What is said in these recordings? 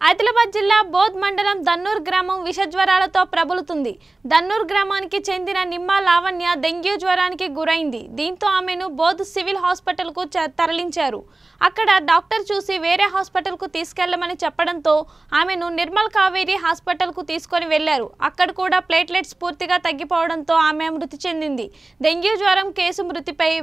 ఆదిలాబాద్ జిల్లా బోధ్ మండలం దన్నూర్ గ్రామం విషజ్వరాలతో ప్రబలుతుంది. దన్నూర్ గ్రామానికి చెందిన నిమ్మ లావణ్య డెంగ్యూ జ్వరానికి గురైంది. దీంతో ఆమెను బోధ్ సివిల్ హాస్పిటల్కు తరలించారు. అక్కడ డాక్టర్ చూసి వేరే హాస్పిటల్కు తీసుకెళ్ళమని చెప్పడంతో ఆమెను నిర్మల్ కావేరీ హాస్పిటల్కు తీసుకొని వెళ్ళారు అక్కడ కూడా ప్లేట్లెట్స్ పూర్తిగా తగ్గిపోవడంతో ఆమె మృతి చెందింది. డెంగ్యూ జ్వరం కేసు మృతిపై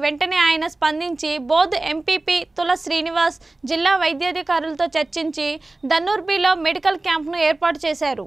వెంటనే ఆయన స్పందించి బోధ్ ఎంపీపీ తుల శ్రీనివాస్ జిల్లా వైద్యాధికారులతో చర్చించి దన్నూర్బిలో మెడికల్ క్యాంప్ను ఏర్పాటు చేశారు.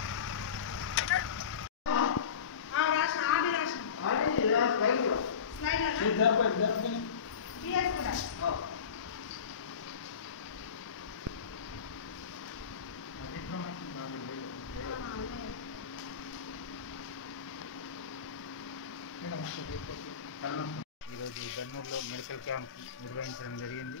ఈరోజు గన్నూరులో మెడికల్ క్యాంప్ నిర్వహించడం జరిగింది.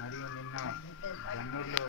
మరియు నిన్న గన్నూరులో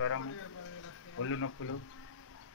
జ్వరము ఒళ్ళు నొప్పులు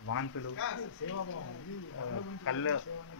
వాంతులు కళ్ళ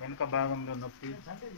వెనుక భాగంలో నొప్పి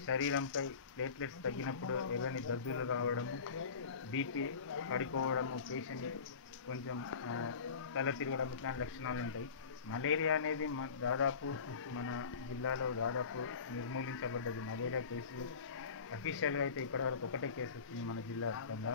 శరీరంపై ప్లేట్లెట్స్ తగ్గినప్పుడు ఎర్రని దద్దులు రావడము బీపీ పడిపోవడము పేషెంట్ కొంచెం తల తిరగడం ఇట్లాంటి లక్షణాలు ఉంటాయి. మలేరియా అనేది మన దాదాపు మన జిల్లాలో దాదాపు నిర్మూలించబడ్డది. మలేరియా కేసులు అఫీషియల్గా అయితే ఇప్పటివరకు ఒకటే కేసు వచ్చింది మన జిల్లా వ్యాప్తంగా.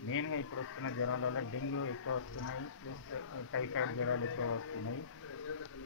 మెయిన్గా ఇప్పుడు వస్తున్న జ్వరాల వల్ల డెంగ్యూ ఎక్కువ వస్తున్నాయి ప్లస్ టైఫాయిడ్ జ్వరాలు ఎక్కువ వస్తున్నాయి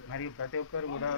మరియు ప్రతి ఒక్కరు కూడా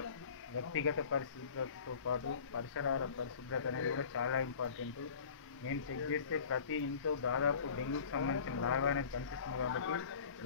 వ్యక్తిగత పరిశుభ్రతతో పాటు పరిసరాల పరిశుభ్రత అనేది కూడా చాలా ఇంపార్టెంట్. నేను చెక్ చేస్తే ప్రతి ఇంట్లో దాదాపు డెంగ్యూకి సంబంధించిన లాగా అనేది కనిపిస్తుంది కాబట్టి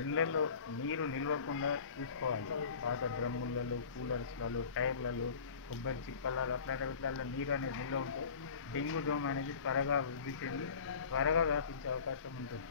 ఇళ్ళలో నీరు నిల్వకుండా చూసుకోవాలి. పాత డ్రమ్ములలో కూలర్స్లలో టైర్లలో కొబ్బరి చిప్పలలో అట్లాంటి వీటిలలో నీరు అనేది నిల్వ ఉంటే డెంగ్యూ దోమ అనేది త్వరగా వృద్ధి చెంది త్వరగా వ్యాపించే అవకాశం ఉంటుంది.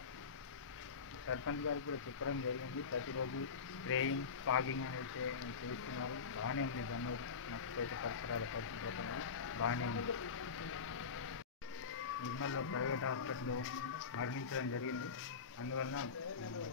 సర్పంచ్ గారు కూడా చెప్పడం జరిగింది. ప్రతిరోజు స్ప్రేయింగ్ ఫాగింగ్ అనేది చే- చేస్తున్నారు. బాగానే ఉంది దన్నూరు నష్టపోయిన పరిసరాల పరిస్థితి బాగానే ఉంది. నిర్మల్లో ప్రైవేట్ హాస్పిటల్లో మరణించడం జరిగింది. అందువలన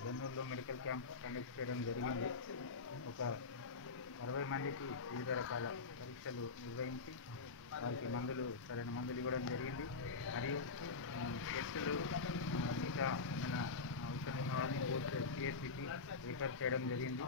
జన్నూరులో మెడికల్ క్యాంప్ కండక్ట్ చేయడం జరిగింది. ఒక అరవై మందికి వివిధ రకాల పరీక్షలు నిర్వహించి వారికి మందులు సరైన మందులు ఇవ్వడం జరిగింది. మరియు టెస్టులు మిగతా మన పూర్తి పిఎస్సికి రిఫర్ చేయడం జరిగింది.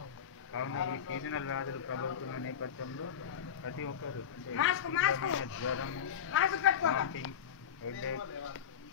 కావున ఈ సీజనల్ వ్యాధులు ప్రబలుతున్న నేపథ్యంలో ప్రతి ఒక్కరు జ్వరం వామిటింగ్ హెడేక్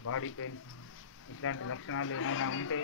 బాడీ పెయిన్స్ ఇట్లాంటి లక్షణాలు ఏమైనా ఉంటే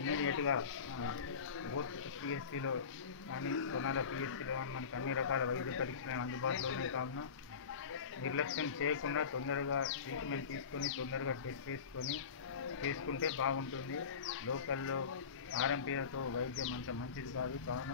ఇమీడియట్గా పిఎస్సిలో కానీ సోనాల పిఎస్సిలో కానీ మనకు అన్ని రకాల వైద్య పరీక్షలు అందుబాటులో ఉన్నాయి కావున నిర్లక్ష్యం చేయకుండా తొందరగా ట్రీట్మెంట్ తీసుకొని తొందరగా టెస్ట్ చేసుకొని చేసుకుంటే బాగుంటుంది. లోకల్లో ఆర్ఎంపీలతో వైద్యం అంత మంచిది కాదు. కావున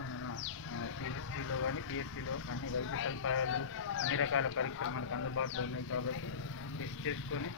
మన పిహెచ్సిలో కానీ పిఎస్సిలో అన్ని వైద్య సదుపాయాలు అన్ని రకాల పరీక్షలు మనకు అందుబాటులో ఉన్నాయి కాబట్టి టెస్ట్ చేసుకొని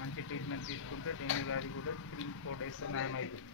మంచి ట్రీట్మెంట్ తీసుకుంటే డెంగ్యూ వ్యాధి కూడా త్రీ ఫోర్ డేస్లో నయమవుతుంది